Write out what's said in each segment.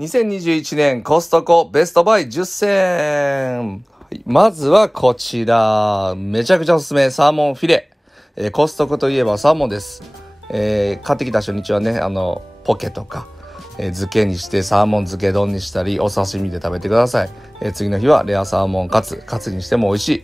2021年コストコベストバイ10選、はいまずはこちら。めちゃくちゃおすすめ。サーモンフィレ。えーコストコといえばサーモンです。えー買ってきた初日はね、あの、ポケとか、えー漬けにしてサーモン漬け丼にしたり、お刺身で食べてください。えー次の日はレアサーモンカツ。カツにしても美味しい。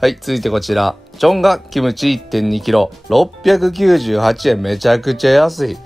はい、続いてこちら。チョンガキムチ 1.2kg。698円。めちゃくちゃ安い。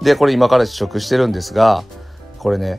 で、これ今から試食してるんですが、これね、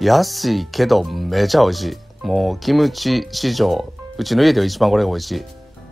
安いけどめちゃ美味しい。もうキムチ市場、うちの家では一番これが美味しい。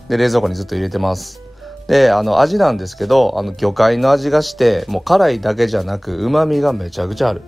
で、冷蔵庫にずっと入れてます。で、あの味なんですけど、あの魚介の味がして、もう辛いだけじゃなく旨味がめちゃくちゃある。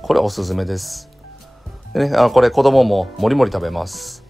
これおすすめです。でね、あのこれ子供ももりもり食べます。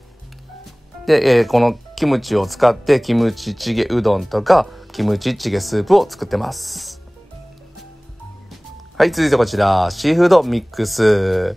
で、えーこのキムチを使ってキムチチゲうどんとかキムチチゲスープを作ってますはい続いてこちらシーフードミックス。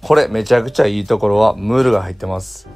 これめちゃくちゃいいところはムールが入ってます。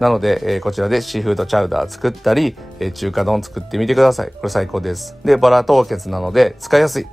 なので、えーこちらでシーフードチャウダー作ったり、えー中華丼作ってみてください。これ最高です。でバラ凍結なので使いやすい。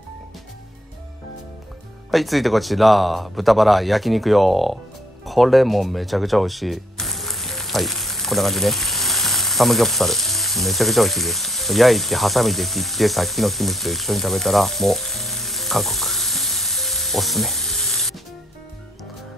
はい続いてこちら豚バラ焼肉用。これもめちゃくちゃ美味しい。はいこんな感じね。サムギョプサル。めちゃくちゃ美味しいです。焼いてハサミで切ってさっきのキムチと一緒に食べたらもう韓国。おすすめ。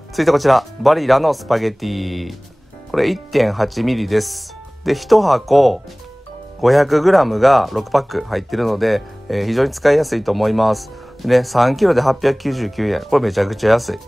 続いてこちらバリラのスパゲティ。これ 1.8mm です。で1箱 500g が6パック入ってるので、えー非常に使いやすいと思います。ね 3kg で899円。これめちゃくちゃ安い。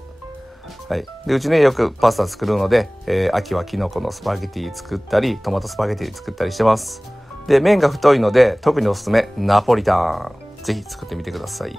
はい、でうちねよくパスタ作るので、えー秋はきのこのスパゲティ作ったりトマトスパゲティ作ったりしてます。で麺が太いので特におすすめナポリタン。ぜひ作ってみてください。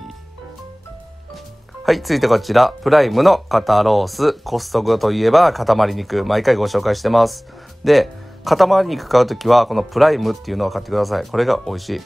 はい続いてこちらプライムの肩ロースコストコといえば塊肉毎回ご紹介してます。で塊肉買う時はこのプライムっていうのを買ってください。これが美味しい。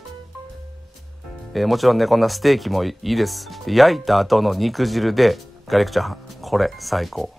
えーもちろんねこんなステーキもいいです。で焼いた後の肉汁でガーリクチャーハン。これ最高。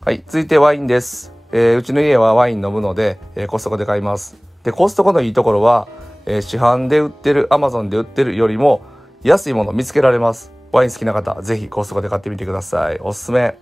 はい続いてワインです、えーうちの家はワイン飲むので、えーコストコで買います。でコストコのいいところは、えー市販で売ってるアマゾンで売ってるよりも安いもの見つけられます。ワイン好きな方ぜひコストコで買ってみてください。おすすめ。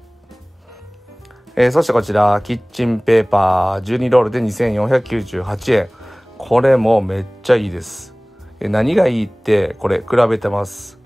えーそしてこちらキッチンペーパー12ロールで2498円これもめっちゃいいです。えー何がいいってこれ比べてます。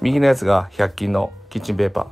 右のやつが100均のキッチンペーパー。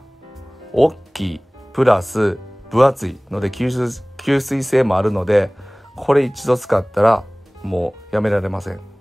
大きいプラス分厚いので吸水吸水性もあるのでこれ一度使ったらもうやめられません。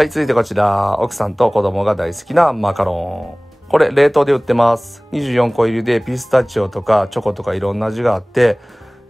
はい続いてこちら奥さんと子供が大好きなマカロン。これ冷凍で売ってます。24個入りでピスタチオとかチョコとかいろんな味があって、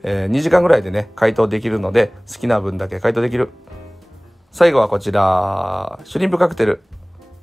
えー2時間ぐらいでね解凍できるので好きな分だけ解凍できる。最後はこちらシュリンプカクテル。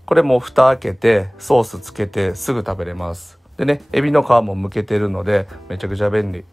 これも蓋開けてソースつけてすぐ食べれます。でねエビの皮も剥けてるのでめちゃくちゃ便利。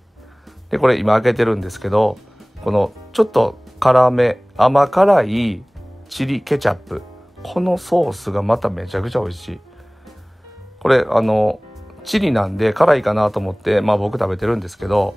でこれ今開けてるんですけどこのちょっと辛め甘辛いチリケチャップ。このソースがまためちゃくちゃ美味しい。これあのチリなんで辛いかなと思ってまあ僕食べてるんですけど、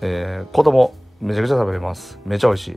えー子供めちゃくちゃ食べれます。めちゃ美味し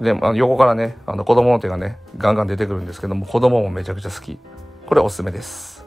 い。であ横からねあの子供の手がねガンガン出てくるんですけども子供もめちゃくちゃ好き。これおすすめです。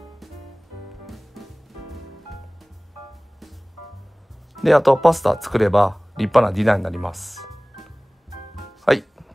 であとパスタ作れば立派なディナーになります。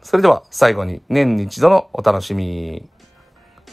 それでは最後に年に一度のお楽しみ。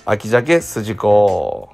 秋鮭筋子。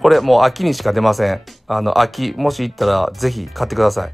これもう秋にしか出ません。あの秋もし行ったらぜひ買ってください。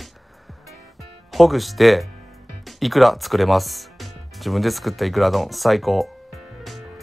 ほぐしていくら作れます。自分で作ったいくら丼最高。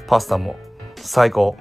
パスタも最高。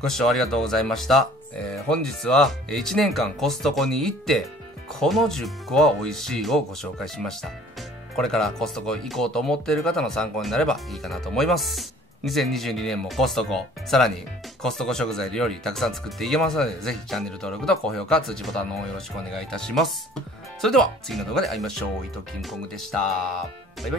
ご視聴ありがとうございました、えー本日は1年間コストコに行ってこの10個は美味しいをご紹介しました。これからコストコ行こうと思っている方の参考になればいいかなと思います。2022年もコストコさらにコストコ食材料理たくさん作っていけますのでぜひチャンネル登録と高評価通知ボタンの方よろしくお願いいたします。それでは次の動画で会いましょう。伊藤キンコングでした。バイバ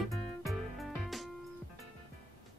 イ。